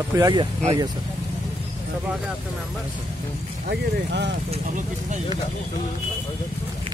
सब कोई आ गया? आ गया सर। सब आ गए आपके मेंबर आगे रे हाँ हम लोग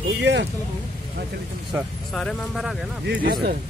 हो। गया हाँ। चलिए चलिए। सर। सारे मेंबर आ गए ना? जी जी सर।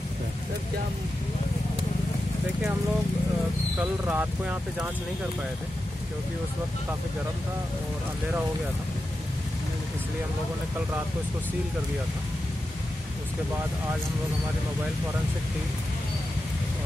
सर। क्या देखिए हम लोग कल रात को यहाँ पे जाँच नहीं कर पाए थे क्योंकि उस वक्त काफ़ी गर्म था और अंधेरा हो गया था। इसलिए हम लोगों ने कल रात को इसको सील कर दिया था। उसके बाद आज हम लोग हमारी मोबाइल फॉरेंसिक टीम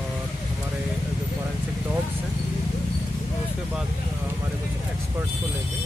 और हमारे जो फॉरेंसिक डॉग्स हैं और उसके बाद हमारे कुछ एक्सपर्ट्स को लेके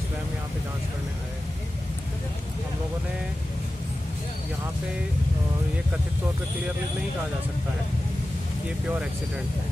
स्वयं यहाँ पे जाँच करने आए। हम लोगों ने यहाँ पे ये कथित तौर पे क्लियरली नहीं कहा जा सकता है कि ये प्योर एक्सीडेंट है।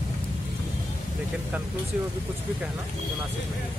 लेकिन कंक्लूसिव अभी कुछ भी कहना मुनासिब नहीं है।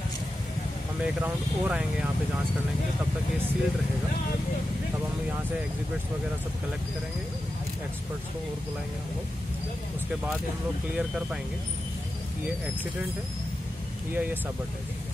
हम एक राउंड और आएँगे यहाँ पे जाँच करने के लिए, तब तक ये सील्ड रहेगा। तब हम यहाँ से एग्जिबिट्स वगैरह सब कलेक्ट करेंगे एक्सपर्ट्स को और बुलाएँगे हम लोग। उसके बाद हम लोग क्लियर कर पाएँगे कि ये एक्सीडेंट है। या ये सब है।